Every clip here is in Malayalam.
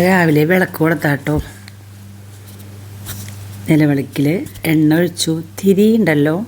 രാവിലെ വിളക്ക് കൊടുത്താട്ടോ. നിലവിളക്കിൽ എണ്ണ ഒഴിച്ചു. തിരി ഉണ്ടല്ലോ.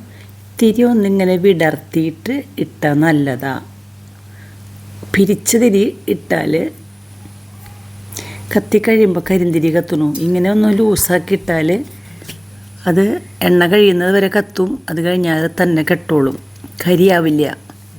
തിരി ഒന്നിങ്ങനെ വിടർത്തിയിട്ട് ഇട്ടാൽ നല്ലതാ. പിരിച്ച തിരി ഇട്ടാൽ കത്തിക്കഴിയുമ്പോൾ കരിന്തിരി കത്തുന്നു ഇങ്ങനെ ഒന്ന് ലൂസാക്കി ഇട്ടാൽ അത് എണ്ണ കഴിയുന്നത് വരെ കത്തും. അത് കഴിഞ്ഞാൽ അത് തന്നെ കെട്ടോളും. കരിയാവില്ല.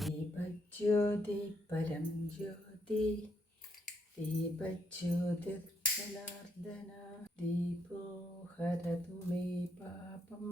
ദീപജ്യോതി പരം ജ്യോതി. ദീപജ്യോതി ദീപോഹരതു ദീപോ ഹരതു മേ പാപം.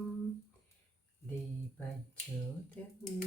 ദീപജ്യോതി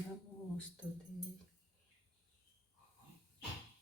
നമോസ്തുതേ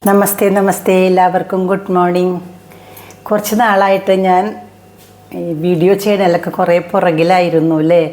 നമസ്തേ നമസ്തേ എല്ലാവർക്കും ഗുഡ് മോർണിംഗ്. കുറച്ച് നാളായിട്ട് ഞാൻ ഈ വീഡിയോ ചെയ്യണലൊക്കെ കുറേ പുറകിലായിരുന്നു അല്ലേ?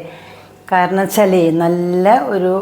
കാരണം വെച്ചാൽ നല്ല ഒരു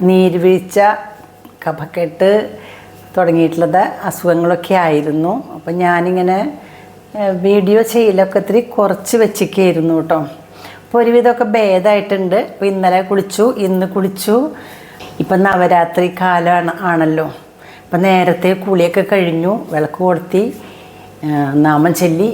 നീർവീഴ്ച കഫക്കെട്ട് തുടങ്ങിയിട്ടുള്ളത് അസുഖങ്ങളൊക്കെ ആയിരുന്നു. അപ്പം ഞാനിങ്ങനെ വീഡിയോ ചെയ്യലൊക്കെ ഇത്തിരി കുറച്ച് വെച്ചിരിക്കുകയായിരുന്നു കേട്ടോ അപ്പോൾ ഒരുവിധമൊക്കെ ഭേദമായിട്ടുണ്ട് അപ്പോൾ ഇന്നലെ കുളിച്ചു ഇന്ന് കുളിച്ചു. ഇപ്പം നവരാത്രി കാലമാണ് ആണല്ലോ. അപ്പം നേരത്തെ കുളിയൊക്കെ കഴിഞ്ഞു വിളക്ക് കൊളുത്തി ആ, നാമം ചൊല്ലി.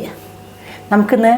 നമുക്കിന്ന്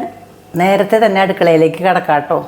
നേരത്തെ തന്നെ അടുക്കളയിലേക്ക് കിടക്കാം കേട്ടോ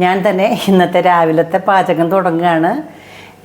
ഞാൻ തന്നെ ഇന്നത്തെ രാവിലത്തെ പാചകം തുടങ്ങുകയാണ്.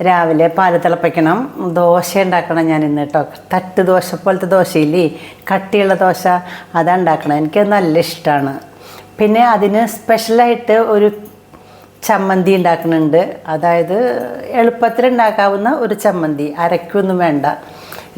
രാവിലെ പാൽ തിളപ്പിക്കണം. ദോശ ഉണ്ടാക്കണം ഞാൻ ഇന്ന് കേട്ടോ തട്ട് ദോശ പോലത്തെ ദോശയില്ലേ? കട്ടിയുള്ള ദോശ അതാണ് ഉണ്ടാക്കണം എനിക്ക് നല്ല ഇഷ്ടമാണ് പിന്നെ അതിന് സ്പെഷ്യലായിട്ട് ഒരു ചമ്മന്തി ഉണ്ടാക്കുന്നുണ്ട് അതായത് എളുപ്പത്തിൽ ഉണ്ടാക്കാവുന്ന ഒരു ചമ്മന്തി. അരക്കൊന്നും വേണ്ട.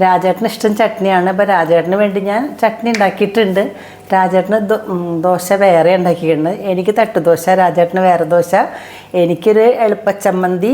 രാജേട്ടന് ഇഷ്ടം ചട്നിയാണ്. അപ്പോൾ രാജേട്ടന് വേണ്ടി ഞാൻ ചട്നി ഉണ്ടാക്കിയിട്ടുണ്ട്. രാജേട്ടന് ദോശ വേറെ ഉണ്ടാക്കിയിട്ടുണ്ട്. എനിക്ക് തട്ടുദോശ രാജേട്ടന് വേറെ ദോശ. എനിക്കൊരു എളുപ്പച്ചമ്മന്തി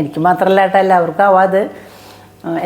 എനിക്ക് മാത്രമല്ല കേട്ടോ എല്ലാവർക്കും ആവാത്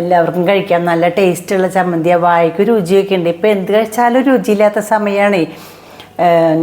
എല്ലാവർക്കും കഴിക്കാം. നല്ല ടേസ്റ്റുള്ള ചമ്മന്തിയാണ് വായിക്ക് രുചിയൊക്കെ ഉണ്ട്. ഇപ്പോൾ എന്ത് കഴിച്ചാലും രുചിയില്ലാത്ത സമയമാണ്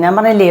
ഞാൻ പറഞ്ഞില്ലേ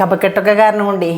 കപക്കെട്ടൊക്കെ കാരണം കൊണ്ടേ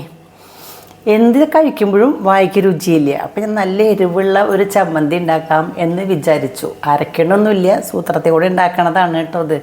എന്ത് കഴിക്കുമ്പോഴും വായിക്ക് രുചിയില്ല. അപ്പം ഞാൻ നല്ല എരിവുള്ള ഒരു ചമ്മന്തി ഉണ്ടാക്കാം എന്ന് വിചാരിച്ചു. അരക്കണമൊന്നുമില്ല സൂത്രത്തോടെ ഉണ്ടാക്കണതാണ് കേട്ടോ അത്.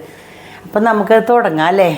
അപ്പം നമുക്ക് തുടങ്ങാം അല്ലേ?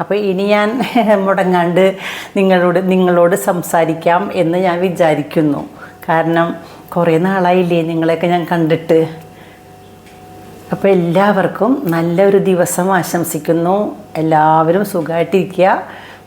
അപ്പോൾ ഇനി ഞാൻ മുടങ്ങാണ്ട് നിങ്ങളോട് നിങ്ങളോട് സംസാരിക്കാം എന്ന് ഞാൻ വിചാരിക്കുന്നു. കാരണം കുറേ നാളായില്ലേ നിങ്ങളെയൊക്കെ ഞാൻ കണ്ടിട്ട്. അപ്പോൾ എല്ലാവർക്കും നല്ലൊരു ദിവസം ആശംസിക്കുന്നു. എല്ലാവരും സുഖമായിട്ടിരിക്കുക.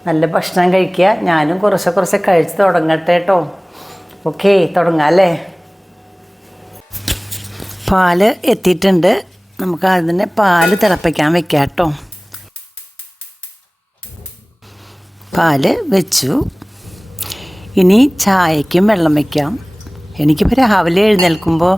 നല്ല ഭക്ഷണം കഴിക്കുക. ഞാനും കുറച്ച് കുറച്ച് കഴിച്ച് തുടങ്ങട്ടെ കേട്ടോ ഓക്കെ തുടങ്ങാം അല്ലേ? പാൽ എത്തിയിട്ടുണ്ട്. നമുക്ക് അതിനെ പാൽ തിളപ്പിക്കാൻ വെക്കാം കേട്ടോ പാൽ വെച്ചു. ഇനി ചായക്കും വെള്ളം വയ്ക്കാം എനിക്കിപ്പോൾ രാവിലെ എഴുന്നേൽക്കുമ്പോൾ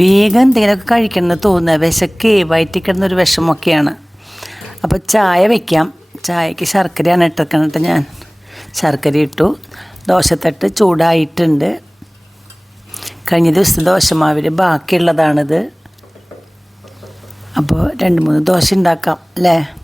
വേഗം എന്തെങ്കിലുമൊക്കെ കഴിക്കണമെന്ന് തോന്നുക വിശക്കേ വയറ്റിൽ കിടന്നൊരു വിഷമൊക്കെയാണ്. അപ്പോൾ ചായ വയ്ക്കാം ചായക്ക് ശർക്കരയാണ് ഇട്ടിരിക്കണത് ഞാൻ. ശർക്കര ഇട്ടു. ദോശത്തട്ട് ചൂടായിട്ടുണ്ട്. കഴിഞ്ഞ ദിവസത്തെ ദോശമാവിൽ ബാക്കിയുള്ളതാണിത്. അപ്പോൾ രണ്ട് മൂന്ന് ദോശ ഉണ്ടാക്കാം അല്ലേ?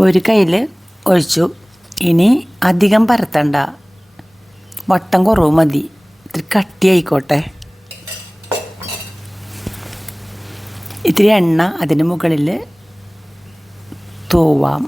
ഒരു കയ്യിൽ ഒഴിച്ചു. ഇനി അധികം പരത്തണ്ട. വട്ടം കുറവ് മതി. ഇത്തിരി കട്ടിയായിക്കോട്ടെ. ഇത്തിരി എണ്ണ അതിന് മുകളിൽ തൂവാം.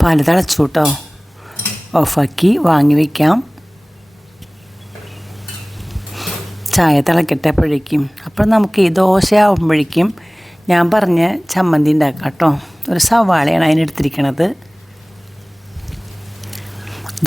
പാൽ തിളച്ചു കേട്ടോ ഓഫാക്കി വാങ്ങി വയ്ക്കാം ചായ തിളക്കട്ടെ അപ്പോഴേക്കും. അപ്പോൾ നമുക്ക് ഈ ദോശ ആവുമ്പോഴേക്കും ഞാൻ പറഞ്ഞ ചമ്മന്തി ഉണ്ടാക്കാം കേട്ടോ ഒരു സവാളയാണ് അതിനെടുത്തിരിക്കണത്.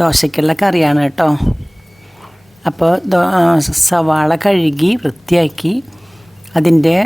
ദോശയ്ക്കുള്ള കറിയാണ് കേട്ടോ. അപ്പോൾ സവാള കഴുകി വൃത്തിയാക്കി അതിന്റെ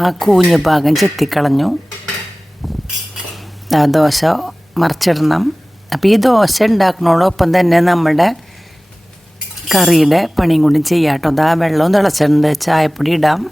ആ കൂഞ്ഞ ഭാഗം ചെത്തിക്കളഞ്ഞു. ആ ദോശ മറിച്ചിടണം. അപ്പോൾ ഈ ദോശ ഉണ്ടാക്കണോടൊപ്പം തന്നെ നമ്മുടെ കറിയുടെ പണിയും കൂടി ചെയ്യാം കേട്ടോ. അതാ വെള്ളവും തിളച്ചിട്ടുണ്ട്. ചായപ്പൊടി ഇടാം.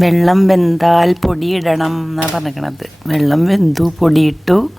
വെള്ളം വെന്താൽ പൊടി ഇടണം എന്നാണ് പറഞ്ഞിരിക്കണത്. വെള്ളം വെന്തു പൊടിയിട്ടു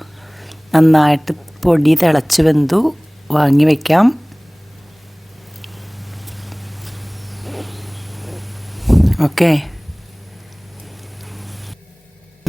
നന്നായിട്ട് പൊടി തിളച്ച് വെന്തു. വാങ്ങി വയ്ക്കാം ഓക്കെ.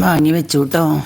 വാങ്ങി വെച്ചു കേട്ടോ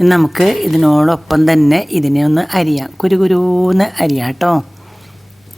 നമുക്ക് ഇതിനോടൊപ്പം തന്നെ ഇതിനെ ഒന്ന് അരിയാം. കുരു കുരുന്ന് അരിയാം കേട്ടോ.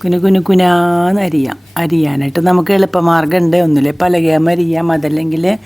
കുനു കുനു കുനാന്ന് അരിയാം. അരിയാനായിട്ട് നമുക്ക് എളുപ്പമാർഗമുണ്ട്. ഒന്നിലെ പലകയാകുമ്പോൾ അരിയാം. അതല്ലെങ്കിൽ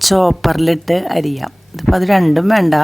ചോപ്പറിലിട്ട് അരിയാം. ഇതിപ്പോൾ അത് രണ്ടും വേണ്ട.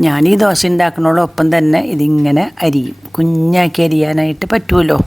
ഞാൻ ഈ ദോശ ഉണ്ടാക്കുന്നതോടൊപ്പം തന്നെ ഇതിങ്ങനെ അരിയും. കുഞ്ഞാക്കി അരിയാനായിട്ട് പറ്റുമല്ലോ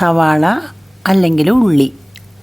സവാള അല്ലെങ്കിൽ ഉള്ളി.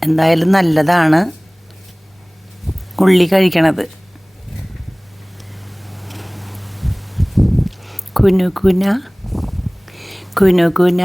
എന്തായാലും നല്ലതാണ് ഉള്ളി കഴിക്കണത്. കുനു കുന കുനു കുന.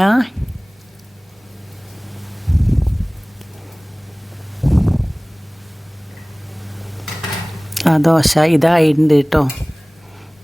ആ ദോശ ഇതായിട്ടുണ്ട് കേട്ടോ.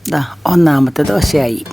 ഇതാ ഒന്നാമത്തെ ദോശയായി.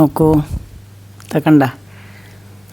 നോക്കൂ ഇതൊക്കെ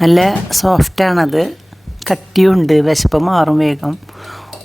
നല്ല സോഫ്റ്റാണത് കട്ടിയുണ്ട് വിശപ്പ് മാറും വേഗം.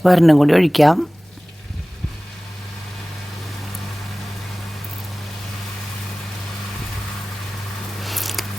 ഒരെണ്ണം കൂടി ഒഴിക്കാം.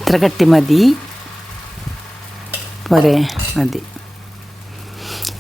ഇത്ര കട്ടി മതി. പോരെ മതി.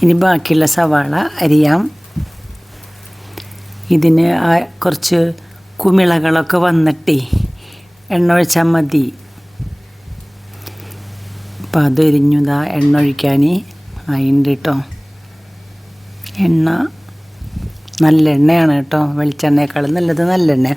ഇനി ബാക്കിയുള്ള സവാള അരിയാം. ഇതിന് കുറച്ച് കുമിളകളൊക്കെ വന്നിട്ടേ എണ്ണ ഒഴിച്ചാൽ മതി. അപ്പം അത് എരിഞ്ഞുതാ എണ്ണ ഒഴിക്കാൻ അതിന്റെ കേട്ടോ എണ്ണ നല്ല എണ്ണയാണ് കേട്ടോ വെളിച്ചെണ്ണയേക്കാളും നല്ലത് നല്ലെണ്ണ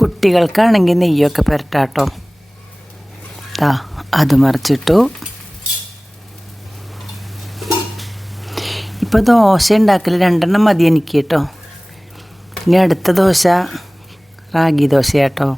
കുട്ടികൾക്കാണെങ്കിൽ നെയ്യൊക്കെ പുരട്ടാട്ടോ താ അത് മറിച്ചിട്ടു. ഇപ്പോൾ ദോശ ഉണ്ടാക്കൽ രണ്ടെണ്ണം മതി എനിക്ക് കേട്ടോ ഇനി അടുത്ത ദോശ റാഗി ദോശയാട്ടോ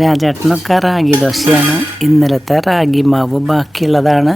രാജേട്ടനൊക്കെ റാഗി ദോശയാണ്. ഇന്നലത്തെ റാഗി മാവ് ബാക്കിയുള്ളതാണ്.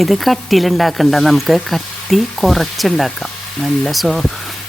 ഇത് കട്ടിയിലുണ്ടാക്കണ്ട. നമുക്ക് കട്ടി കുറച്ചുണ്ടാക്കാം. നല്ല സോ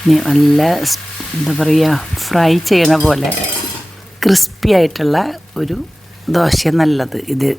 നല്ല എന്താ പറയുക ഫ്രൈ ചെയ്യണ പോലെ ക്രിസ്പി ആയിട്ടുള്ള ഒരു ദോശ നല്ലത് ഇത്.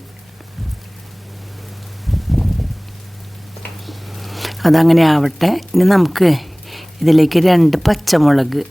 അതങ്ങനെ ആവട്ടെ. ഇനി നമുക്ക് ഇതിലേക്ക് രണ്ട് പച്ചമുളക്.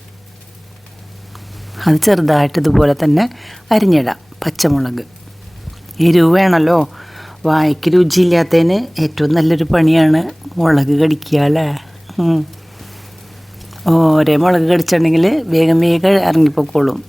അത് ചെറുതായിട്ട് ഇതുപോലെ തന്നെ അരിഞ്ഞിടാം പച്ചമുളക്. എരിവ് വേണമല്ലോ വായ്ക്ക് രുചിയില്ലാത്തതിന് ഏറ്റവും നല്ലൊരു പണിയാണ് മുളക് കടിക്കുക അല്ലേ. ഓരോ മുളക് കടിച്ചിട്ടുണ്ടെങ്കിൽ വേഗം വേഗം ഇറങ്ങിപ്പോക്കോളും.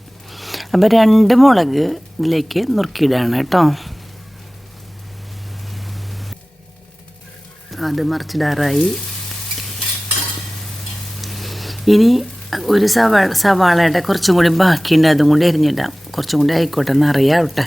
അപ്പോൾ രണ്ട് മുളക് ഇതിലേക്ക് നുറുക്കിയിടാണ് കേട്ടോ. അത് മറിച്ചിടാറായി. ഇനി ഒരു സവാള സവാളയുടെ കുറച്ചും കൂടി ബാക്കിയുണ്ട് അതും കൂടി എരിഞ്ഞിടാം കുറച്ചും കൂടി ആയിക്കോട്ടെ എന്ന് അറിയാവട്ടെ.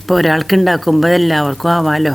ഇപ്പോൾ ഒരാൾക്ക് ഉണ്ടാക്കുമ്പോൾ എല്ലാവർക്കും ആവാമല്ലോ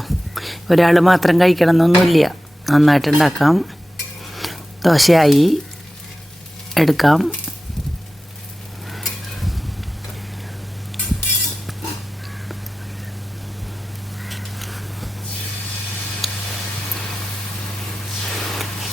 ഒരാൾ മാത്രം കഴിക്കണം എന്നൊന്നുമില്ല നന്നായിട്ട് ഉണ്ടാക്കാം. ദോശയായി എടുക്കാം.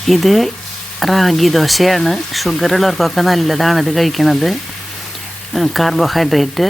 ഇത് റാഗി ദോശയാണ്. ഷുഗർ ഉള്ളവർക്കൊക്കെ നല്ലതാണ് ഇത് കഴിക്കുന്നത് കാർബോഹൈഡ്രേറ്റ്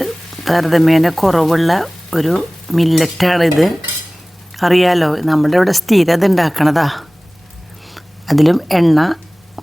താരതമ്യേന കുറവുള്ള ഒരു മില്ലറ്റാണിത് അറിയാലോ നമ്മുടെ ഇവിടെ സ്ഥിരത ഉണ്ടാക്കണതാ. അതിലും എണ്ണ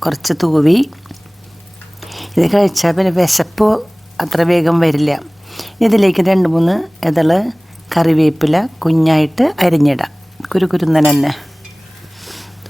കുറച്ച് തൂവി. ഇത് കഴിച്ചാൽ പിന്നെ വിശപ്പ് അത്ര വേഗം വരില്ല. ഇതിലേക്ക് രണ്ട് മൂന്ന് ഇതൾ കറിവേപ്പില കുഞ്ഞായിട്ട് അരിഞ്ഞിടാം. കുരുകുരുന്നൻ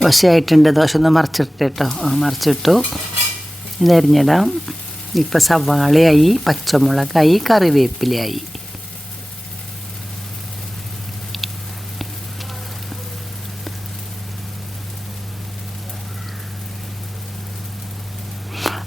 ദോശയായിട്ടുണ്ട് ദോശ ഒന്ന് മറിച്ചിട്ട് കേട്ടോ. മറിച്ചിട്ടു. ഇതരിഞ്ഞിടാം ഇപ്പം സവാളയായി പച്ചമുളകായി കറിവേപ്പിലയായി.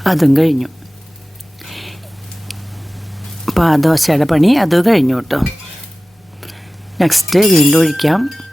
അതും കഴിഞ്ഞു. അപ്പോൾ ആ ദോശയുടെ പണി അത് കഴിഞ്ഞു കേട്ടോ. നെക്സ്റ്റ് വീണ്ടും ഒഴിക്കാം.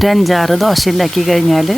ഒരു അഞ്ചാറ് ദോശ ഉണ്ടാക്കി കഴിഞ്ഞാൽ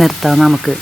നിർത്താം നമുക്ക്.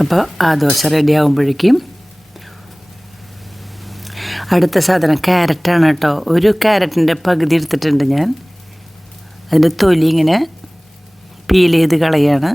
അപ്പോൾ ആ ദോശ റെഡി ആകുമ്പോഴേക്കും അടുത്ത സാധനം ക്യാരറ്റാണ് കേട്ടോ. ഒരു ക്യാരറ്റിന്റെ പകുതി എടുത്തിട്ടുണ്ട് ഞാൻ. അതിന്റെ തൊലി ഇങ്ങനെ പീൽ ചെയ്ത് കളയാണ്.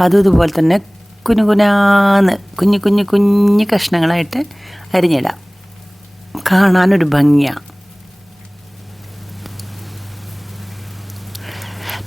അതും ഇതുപോലെ തന്നെ കുനുകുനാന്ന് കുഞ്ഞു കുഞ്ഞു കുഞ്ഞു കഷ്ണങ്ങളായിട്ട് അരിഞ്ഞിടാം. കാണാനൊരു ഭംഗിയാണ്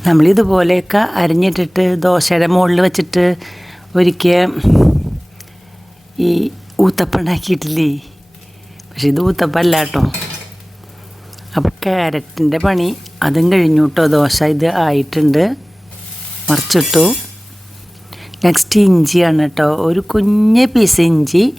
നമ്മളിതുപോലെയൊക്കെ അരിഞ്ഞിട്ടിട്ട് ദോശയുടെ മുകളിൽ വെച്ചിട്ട് ഒരിക്കൽ ഈ ഊത്തപ്പുണ്ടാക്കിയിട്ടില്ലേ? പക്ഷെ ഇത് ഊത്തപ്പല്ല കേട്ടോ. അപ്പോൾ ക്യാരറ്റിന്റെ പണി അതും കഴിഞ്ഞു കേട്ടോ. ദോശ ഇത് ആയിട്ടുണ്ട്. മറിച്ചിട്ടു. നെക്സ്റ്റ് ഇഞ്ചിയാണ് കേട്ടോ. ഒരു കുഞ്ഞ് പീസ് ഇഞ്ചി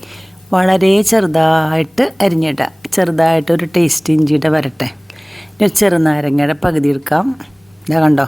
വളരെ ചെറുതായിട്ട് അരിഞ്ഞിടുക ചെറുതായിട്ട് ഒരു ടേസ്റ്റ് ഇഞ്ചിയുടെ വരട്ടെ. ഇനി ചെറുനാരങ്ങയുടെ പകുതി എടുക്കാം. ഇതാ കണ്ടോ?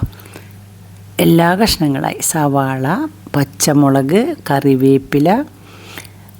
എല്ലാ കഷ്ണങ്ങളായി. സവാള പച്ചമുളക് കറിവേപ്പില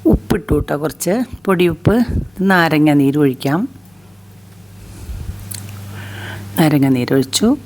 ഉപ്പിട്ടു കേട്ടോ കുറച്ച്. പൊടിയുപ്പ് നാരങ്ങ നീര് ഒഴിക്കാം. നാരങ്ങ നീരൊഴിച്ചു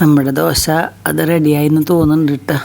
നമ്മുടെ ദോശ അത് റെഡിയായി എന്ന് തോന്നുന്നുണ്ട് കേട്ടോ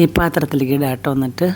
ഈ പാത്രത്തിലേക്ക് ഇടാം കേട്ടോ എന്നിട്ട്.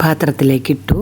പാത്രത്തിലേക്ക് ഇട്ടു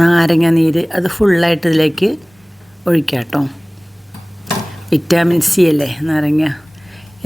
നാരങ്ങ നീര് അത് ഫുള്ളായിട്ട് ഇതിലേക്ക് ഒഴിക്കാം കേട്ടോ വിറ്റാമിൻ സി അല്ലേ നാരങ്ങ?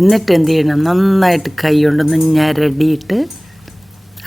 എന്നിട്ട് എന്ത് ചെയ്യണം? നന്നായിട്ട് കൈ കൊണ്ടൊന്ന് ഞരടിയിട്ട്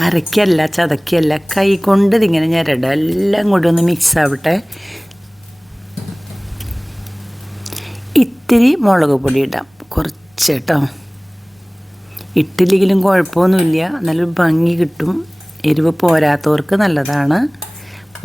അരക്കല്ല ചതക്കല്ല കൈ കൊണ്ട് ഇതിങ്ങനെ ഞരടുക എല്ലാം കൂടി ഒന്ന് മിക്സ് ആവട്ടെ. ഇത്തിരി മുളക് പൊടി ഇടാം. കുറച്ച് കേട്ടോ ഇട്ടില്ലെങ്കിലും കുഴപ്പമൊന്നുമില്ല. നല്ലൊരു ഭംഗി കിട്ടും. എരിവ് പോരാത്തവർക്ക് നല്ലതാണ്.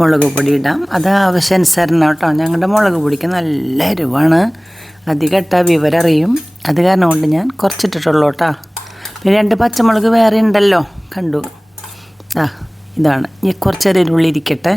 മുളക് പൊടി ഇടാം. അത് ആവശ്യാനുസരണം കേട്ടോ ഞങ്ങളുടെ മുളക് പൊടിക്ക് നല്ല എരിവാണ്. അധികം ഇട്ടാൽ വിവരറിയും. അത് കാരണം കൊണ്ട് ഞാൻ കുറച്ചിട്ടിട്ടുള്ളൂ കേട്ടോ. പിന്നെ രണ്ട് പച്ചമുളക് വേറെ ഉണ്ടല്ലോ. കണ്ടു. ആ ഇതാണ്. ഇനി കുറച്ച് നേരം ഉള്ളിൽ ഇരിക്കട്ടെ.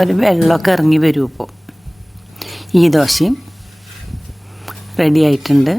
ഒരു വെള്ളമൊക്കെ ഇറങ്ങി വരും ഇപ്പോൾ. ഈ ദോശയും റെഡി ആയിട്ടുണ്ട്.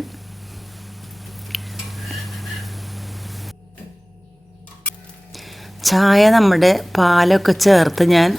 ചായ നമ്മുടെ പാലൊക്കെ ചേർത്ത് ഞാൻ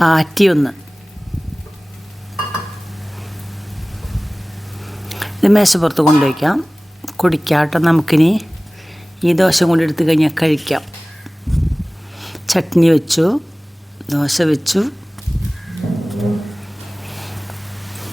ആറ്റി ഇത് മേശപ്പുറത്ത് കൊണ്ടുവയ്ക്കാം കുടിക്കാട്ടോ നമുക്കിനി ഈ ദോശ കൊണ്ട് എടുത്ത് കഴിഞ്ഞാൽ കഴിക്കാം. ചട്നി വെച്ചു ദോശ വെച്ചു.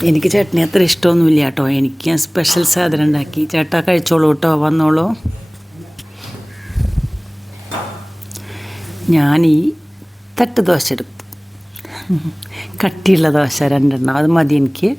എനിക്ക് ചട്നി അത്ര ഇഷ്ടമൊന്നുമില്ല കേട്ടോ. എനിക്ക് ഞാൻ സ്പെഷ്യൽ സാധനം ഉണ്ടാക്കി. ചേട്ടാ കഴിച്ചോളൂ കേട്ടോ വന്നോളൂ. ഞാൻ ഈ തട്ട് ദോശ എടുത്തു. കട്ടിയുള്ള ദോശ രണ്ടെണ്ണം. അത് മതി എനിക്ക്.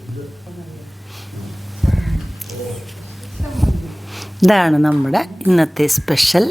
ഇതാണ് നമ്മുടെ ഇന്നത്തെ സ്പെഷ്യൽ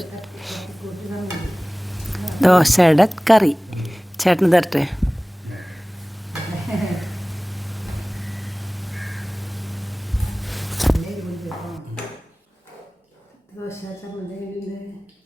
ദോശയുടെ കറി. ചേട്ടൻ തരട്ടെ?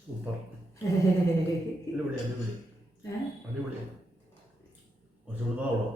സൂപ്പർ. അടിപൊളി. അടിപൊളി അടിപൊളി കുറച്ചുകൂടെ താവളോ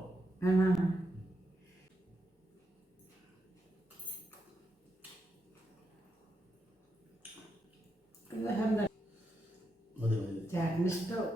ചേട്ടന് ഇഷ്ടവും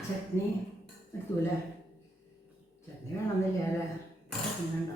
ചട്നി എടുത്തൂലേ ചട്നി വേണമെന്നില്ല അല്ലേ? ചട്നി വേണ്ട.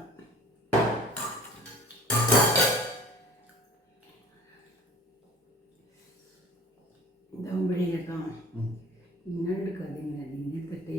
ഇതാകുമ്പോഴേ കേട്ടോ. ഇങ്ങനെ എടുക്കാതെ ഇങ്ങനെ തട്ടേ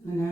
അങ്ങനെ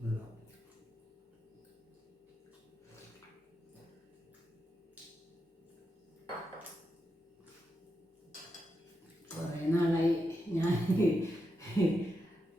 ഇല്ല. കുറേ നാളായി ഞാൻ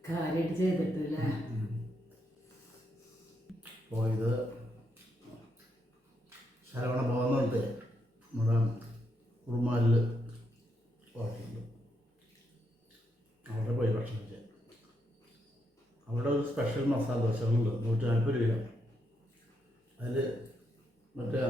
കാര്യമായിട്ട് ചെയ്തിട്ടില്ല. അപ്പോൾ ഇത് ശരവണ പറഞ്ഞിട്ട് നമ്മുടെ കുറുമാലിൽ ഹോട്ടലുണ്ട് അവിടെ പോയി ഭക്ഷണം ചെയ്യാം അവിടെ ഒരു സ്പെഷ്യൽ മസാല ദോശകളുണ്ട്. നൂറ്റി നാൽപ്പത് രൂപ. അതിൽ മറ്റേ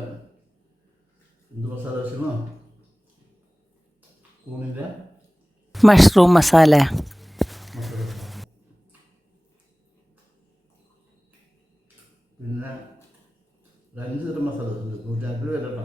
എന്ത് മസാല ദോശ കൂണിന്റെ മഷ്റൂം മസാല ദോശ പിന്നെ ലഞ്ച് അഞ്ച് തരം മസാല ദോശ ഉണ്ട് നൂറ്റി നാൽപ്പത് രൂപ കേട്ടോ.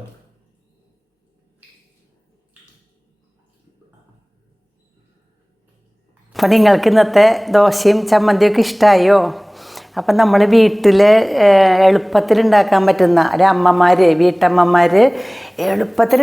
അപ്പം നിങ്ങൾക്ക് ഇന്നത്തെ ദോശയും ചമ്മന്തിയൊക്കെ ഇഷ്ടമായോ അപ്പം നമ്മൾ വീട്ടിൽ എളുപ്പത്തിൽ ഉണ്ടാക്കാൻ പറ്റുന്ന ഒരു അമ്മമാർ വീട്ടമ്മമാർ എളുപ്പത്തിൽ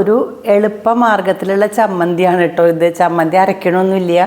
ഒരു എളുപ്പ മാർഗത്തിലുള്ള ചമ്മന്തിയാണ് കേട്ടോ ഇത്. ചമ്മന്തി അരയ്ക്കണമൊന്നുമില്ല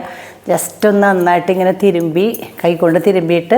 ജസ്റ്റ് ഒന്ന് നന്നായിട്ട് ഇങ്ങനെ തിരുമ്പി കൈകൊണ്ട് തിരുമ്പിയിട്ട്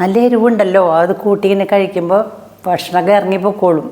നല്ല എരിവുണ്ടല്ലോ. അത് കൂട്ടി ഇങ്ങനെ കഴിക്കുമ്പോൾ ഭക്ഷണമൊക്കെ ഇറങ്ങി പൊക്കോളും.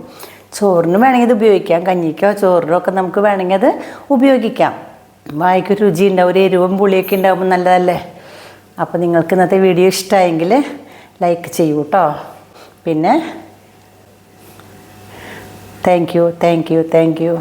ചോറിന് വേണമെങ്കിൽ ഇത് ഉപയോഗിക്കാം. കഞ്ഞിക്കോ ചോറിനോ ഒക്കെ നമുക്ക് വേണമെങ്കിൽ അത് ഉപയോഗിക്കാം. വായിക്ക് രുചി ഉണ്ടാവും. ഒരു എരിവും പുളിയൊക്കെ ഉണ്ടാകുമ്പോൾ നല്ലതല്ലേ? അപ്പോൾ നിങ്ങൾക്ക് ഇന്നത്തെ വീഡിയോ ഇഷ്ടമായെങ്കിൽ ലൈക്ക് ചെയ്യൂ കേട്ടോ പിന്നെ thank you thank you thank you